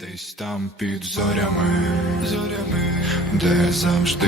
Десь там під зорями, зорями, де завжди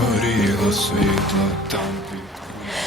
горіло світло, там.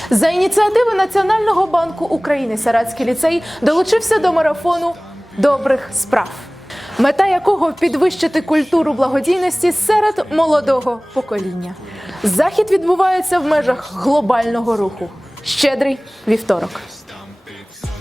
За ініціативи Національного банку України Саратський ліцей долучився до марафону добрих справ, мета якого підвищити культуру благодійності серед молодого покоління. Захід відбувається в межах глобального руху. Щедрий вівторок.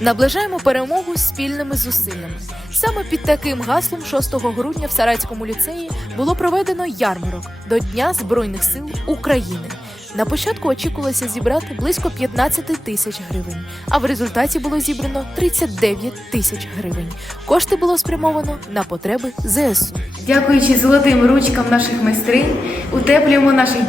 Наближаємо перемогу спільними зусиллями. Саме під таким гаслом 6 грудня в Саратському ліцеї було проведено ярмарок до Дня Збройних сил України. На початку очікувалося зібрати близько 15 тисяч гривень, а в результаті було зібрано 39 тисяч гривень. Кошти було спрямовано на потреби ЗСУ. Дякуючи золотим ручкам наших майстринь, утеплюємо наших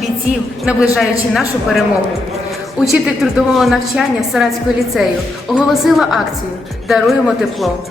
бійців, наближаючи нашу перемогу. Учитель трудового навчання Саратського ліцею оголосила акцію Даруємо тепло.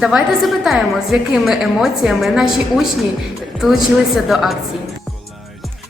Давайте запитаємо, з якими емоціями наші учні долучилися до акції.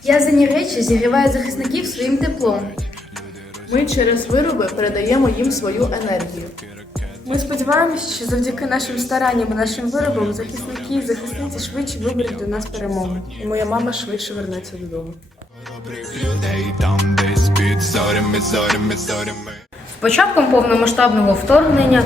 В'язані речі зігрівають захисників своїм теплом. Ми через вироби передаємо їм свою енергію. Ми сподіваємося, що завдяки нашим старанням і нашим виробам захисники і захисниці швидше виберуть до нас перемогу. І моя мама швидше вернеться додому. Добрих людей там десь під зорями, зорями, зорями. З початком повномасштабного вторгнення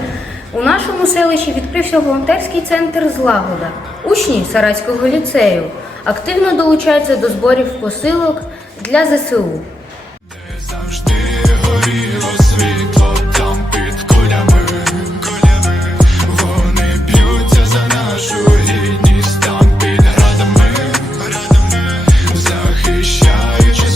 у нашому селищі відкрився волонтерський центр Злагода. Учні Саратського ліцею активно долучаються до зборів посилок для ЗСУ.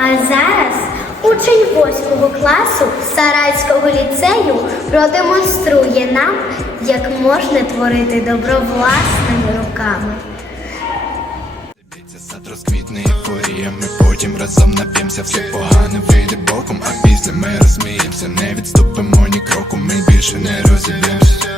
А зараз учень 8 класу Сарайського ліцею продемонструє нам, як можна творити добро власними руками. Сад розквітне Потім разом нап'ємся, все погане вийде боком А після ми розсміємося, не відступимо ні кроку Ми більше не розіб'ємося.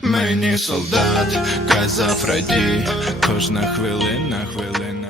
Мені солдат казав радій Кожна хвилина, хвилина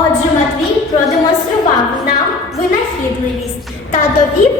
Отже, Матвій продемонстрував нам винахідливість та довів,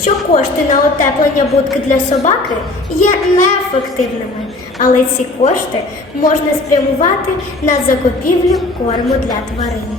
що кошти на утеплення будки для собаки є неефективними, але ці кошти можна спрямувати на закупівлю корму для тварин.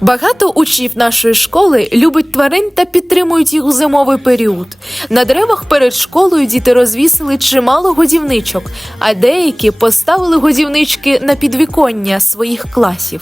Багато учнів нашої школи любить тварин та підтримують їх у зимовий період. На деревах перед школою діти розвісили чимало годівничок, а деякі поставили годівнички на підвіконня своїх класів.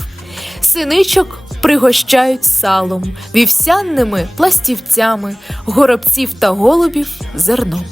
Синичок пригощають салом, вівсянними пластівцями, горобців та голубів зерном.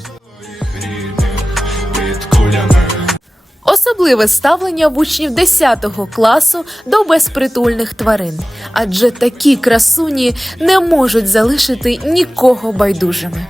Особливе ставлення в учнів 10 класу до безпритульних тварин, адже такі красуні не можуть залишити нікого байдужими.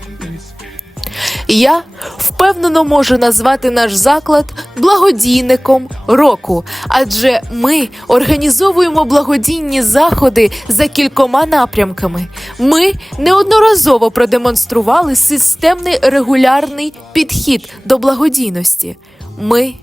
Я впевнено можу назвати наш заклад благодійником року, адже ми організовуємо благодійні заходи за кількома напрямками. Ми неодноразово продемонстрували системний регулярний підхід до благодійності. Ми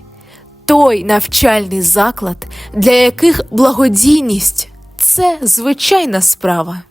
той навчальний заклад, для яких благодійність це звичайна справа.